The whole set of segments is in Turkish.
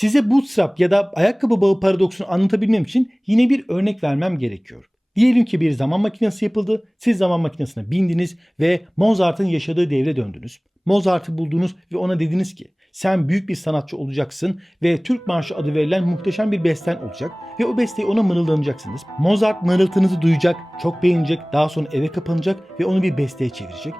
Size bootstrap ya da ayakkabı bağı paradoksunu anlatabilmem için yine bir örnek vermem gerekiyor. Diyelim ki bir zaman makinesi yapıldı. Siz zaman makinesine bindiniz ve Mozart'ın yaşadığı devre döndünüz. Mozart'ı buldunuz ve ona dediniz ki sen büyük bir sanatçı olacaksın ve Türk Marşı adı verilen muhteşem bir besten olacak ve o besteyi ona mırıldanacaksınız. Mozart mırıltınızı duyacak, çok beğenecek, daha sonra eve kapanacak ve onu bir besteye çevirecek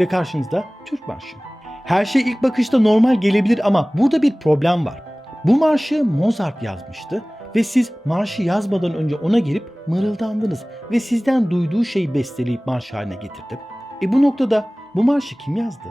ve karşınızda Türk Marşı. Her şey ilk bakışta normal gelebilir ama burada bir problem var. Bu marşı Mozart yazmıştı ve siz marşı yazmadan önce ona gelip mırıldandınız ve sizden duyduğu şeyi besteleyip marş haline getirdi. E bu noktada bu marşı kim yazdı?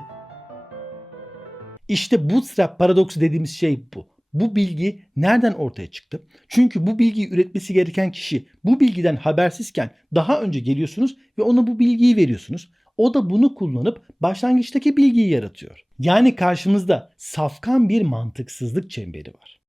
İşte bootstrap paradoksu dediğimiz şey bu. Bu bilgi nereden ortaya çıktı? Çünkü bu bilgiyi üretmesi gereken kişi bu bilgiden habersizken daha önce geliyorsunuz ve ona bu bilgiyi veriyorsunuz. O da bunu kullanıp başlangıçtaki bilgiyi yaratıyor. Yani karşımızda safkan bir mantıksızlık çemberi var.